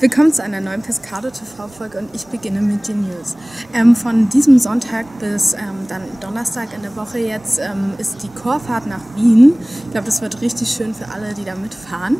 Willkommen zu einer neuen Pescado TV-Folge und ich beginne mit den News. Ähm, von diesem Sonntag bis ähm, dann Donnerstag in der Woche jetzt ähm, ist die Chorfahrt nach Wien. Ich glaube, das wird richtig schön für alle, die da mitfahren.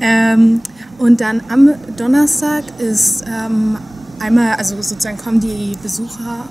Ähm, und dann am Donnerstag ist ähm, einmal, also sozusagen kommen die Besucher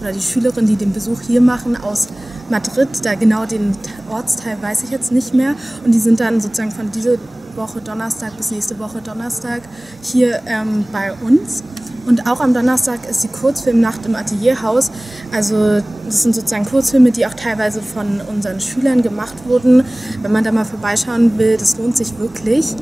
oder die Schülerinnen, die den Besuch hier machen, aus Madrid, da genau den Ortsteil weiß ich jetzt nicht mehr. Und die sind dann sozusagen von dieser Woche Donnerstag bis nächste Woche Donnerstag hier ähm, bei uns. Und auch am Donnerstag ist die Kurzfilmnacht im Atelierhaus. Also das sind sozusagen Kurzfilme, die auch teilweise von unseren Schülern gemacht wurden. Wenn man da mal vorbeischauen will, das lohnt sich wirklich.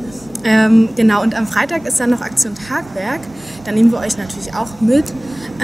Ähm, genau, und am Freitag ist dann noch Aktion Tagwerk. Da nehmen wir euch natürlich auch mit.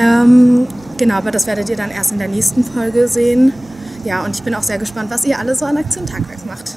Ähm, genau, aber das werdet ihr dann erst in der nächsten Folge sehen. Ja, und ich bin auch sehr gespannt, was ihr alle so an Aktion Tagwerk macht.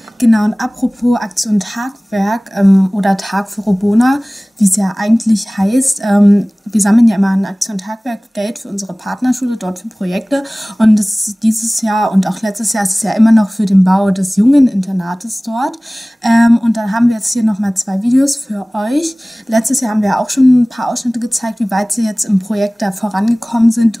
Genau, und apropos Aktion Tagwerk ähm, oder Tag für Robona, wie es ja eigentlich heißt, ähm, wir sammeln ja immer an Aktion Tagwerk Geld für unsere Partnerschule, dort für Projekte. Und das dieses Jahr und auch letztes Jahr ist es ja immer noch für den Bau des jungen Internates dort. Ähm, und dann haben wir jetzt hier nochmal zwei Videos für euch. Letztes Jahr haben wir auch schon ein paar Ausschnitte gezeigt, wie weit sie jetzt im Projekt da vorangekommen sind.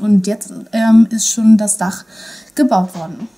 Und jetzt ähm, ist schon das Dach gebaut worden.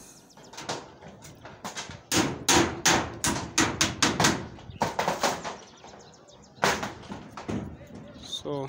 So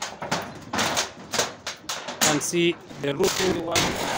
can see the roofing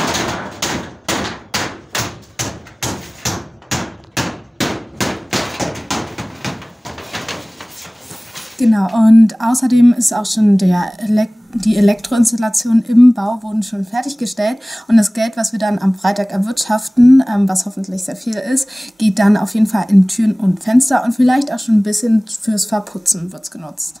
Genau, und außerdem ist auch schon der Elekt die Elektroinstallationen im Bau wurden schon fertiggestellt. Und das Geld, was wir dann am Freitag erwirtschaften, ähm, was hoffentlich sehr viel ist, geht dann auf jeden Fall in Türen und Fenster. Und vielleicht auch schon ein bisschen fürs Verputzen wird es genutzt.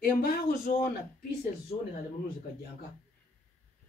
embaho zona zone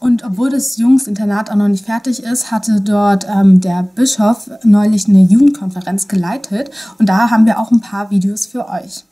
Und obwohl das Jungsinternat auch noch nicht fertig ist, hatte dort ähm, der Bischof neulich eine Jugendkonferenz geleitet und da haben wir auch ein paar Videos für euch.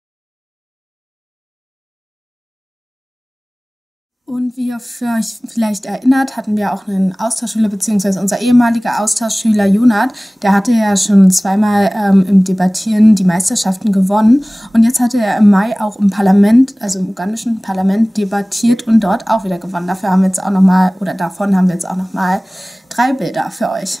Wie ihr für euch vielleicht erinnert, hatten wir auch einen Austauschschüler, beziehungsweise unser ehemaliger Austauschschüler Jonat, der hatte ja schon zweimal ähm, im Debattieren die Meisterschaften gewonnen. Und jetzt hatte er im Mai auch im Parlament, also im ugandischen Parlament, debattiert und dort auch wieder gewonnen. Dafür haben wir jetzt auch nochmal, oder davon haben wir jetzt auch nochmal drei Bilder für euch.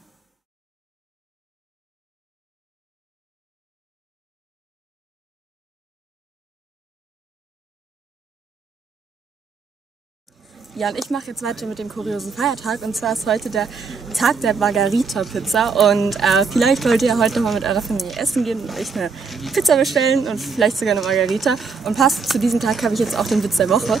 Ja, und ich mache jetzt weiter mit dem kuriosen Feiertag. Und zwar ist heute der Tag der Margarita-Pizza. Und äh, vielleicht wollt ihr heute mal mit eurer Familie essen gehen und euch eine Pizza bestellen und vielleicht sogar eine Margarita. Und passend zu diesem Tag habe ich jetzt auch den Witz der Woche.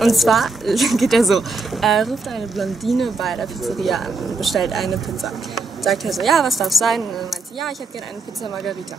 Und zwar geht er so, äh, ruft eine Blondine bei der Pizzeria an und bestellt eine Pizza. Sagt er so, ja, was darf sein? Und dann meint sie, ja, ich hätte gerne eine Pizza Margarita.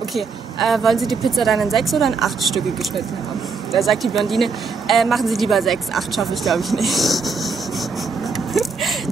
Okay, äh, wollen Sie die Pizza dann in sechs oder in acht Stücke geschnitten haben? Da sagt die Blondine, äh, machen Sie lieber sechs, acht schaffe ich glaube ich nicht.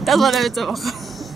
das war der Witz der Woche.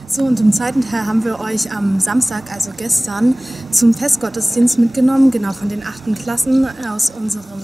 So, und im zweiten Teil haben wir euch am Samstag, also gestern, zum Festgottesdienst mitgenommen, genau von den achten Klassen aus unserem,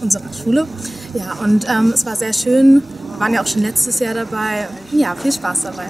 unserer Schule. Ja, und ähm, es war sehr schön. Wir waren ja auch schon letztes Jahr dabei. Ja, viel Spaß dabei.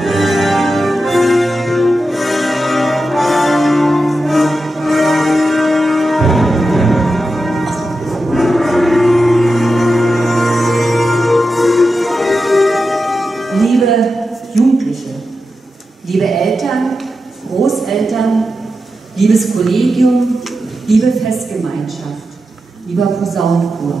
Posaunenchor.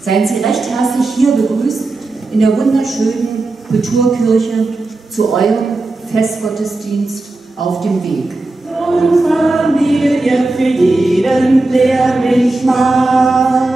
Seien Sie recht herzlich hier begrüßt in der wunderschönen Kulturkirche zu eurem Festgottesdienst auf dem Weg. Und Familie für jeden, der mich mag.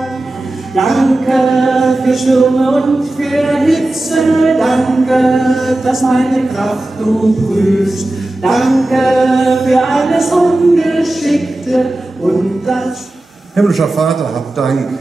Danke für Stürme und für Hitze, danke, dass meine Kraft du prüfst. Danke für alles Ungeschickte und das. Himmlischer Vater, hab Dank.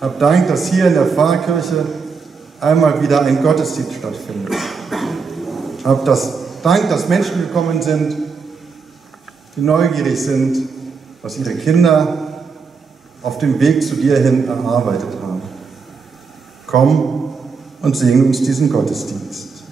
Hab Dank, dass hier in der Pfarrkirche einmal wieder ein Gottesdienst stattfindet. Hab das Dank, dass Menschen gekommen sind, die neugierig sind, was ihre Kinder auf dem Weg zu dir hin erarbeitet haben. Komm und segne uns diesen Gottesdienst.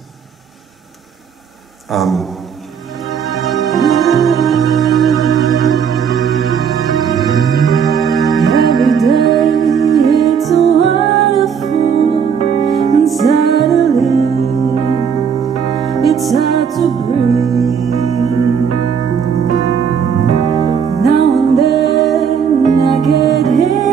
Amen.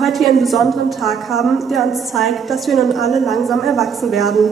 Heute ihren besonderen Tag haben, der uns zeigt, dass wir nun alle langsam erwachsen werden.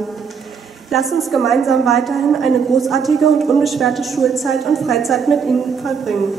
Lasst uns gemeinsam weiterhin eine großartige und unbeschwerte Schulzeit und Freizeit mit ihnen verbringen.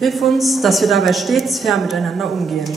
Hilf uns, dass wir dabei stets fair miteinander umgehen,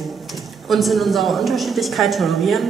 uns in unserer Unterschiedlichkeit tolerieren,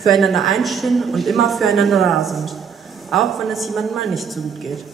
füreinander einstehen und immer füreinander da sind, auch wenn es jemandem mal nicht so gut geht.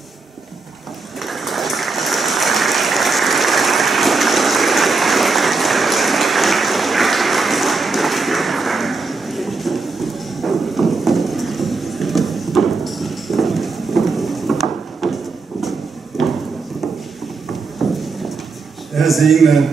Er segne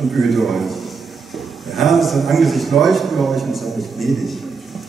und behüte euch. Der Herr ist sein Angesicht leuchten über euch und sei euch gnädig.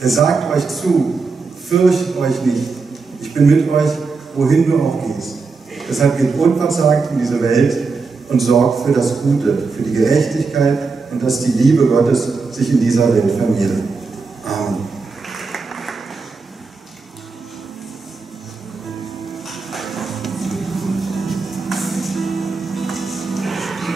Er sagt euch zu, fürchtet euch nicht. Ich bin mit euch, wohin du auch gehst. Deshalb geht unverzagt in diese Welt und sorgt für das Gute, für die Gerechtigkeit und dass die Liebe Gottes sich in dieser Welt vermehrt.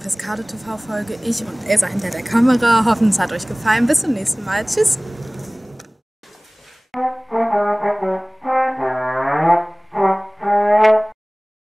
Pescado TV Folge. Ich und Elsa hinter der Kamera. Hoffen, es hat euch gefallen. Bis zum nächsten Mal. Tschüss.